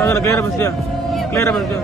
Agar clear bus dia, clear bus dia.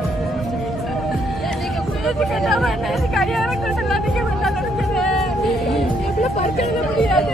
பறிக்கிறது முடியாது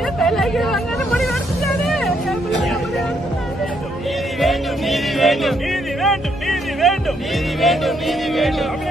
வேண்டும். நீதி வேண்டும். நீதி வேண்டும் நீதி வேண்டும்.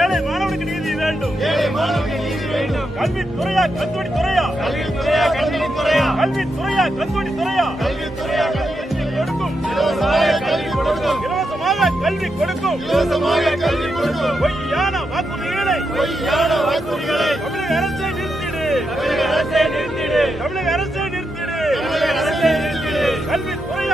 ஏழை மாணவனுக்கு நீதி வேண்டும். ஏழை மாணவனுக்கு நீதி வேண்டும். கல்வி துறையா கந்தூரி துறையா? கல்வி துறையா கல்வி துறையா? கல்வி துறையா கந்தூரி துறையா கல்வி துறையா? கல்வி கொடுக்கும். இலவசமாக கல்வி கொடுக்கும். இலவசமாக கல்வி கொடுக்கும். இலவசமாக கல்வி கொடுக்கும். பொய்யான வாக்குறுதிகளை. பொய்யான வாக்குறுதிகளை. தமிழக அரசை நிறுத்திடு. தமிழக அரசை நிறுத்திடு. தமிழக அரசை நிறுத்திடு.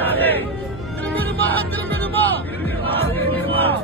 திரும்பிடுமா திரும்பிடுமா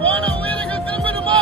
போன உயிர்கள் திரும்பிடுமா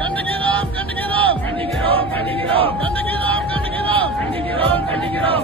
கண்டிக்கிறோம் கண்டிக்கிறோம் கண்டிக்கிறோம். கண்டிக்கிறோம் கண்டிக்கிறோம். கண்டிக்கிறோம் கண்டிக்கிறோம்.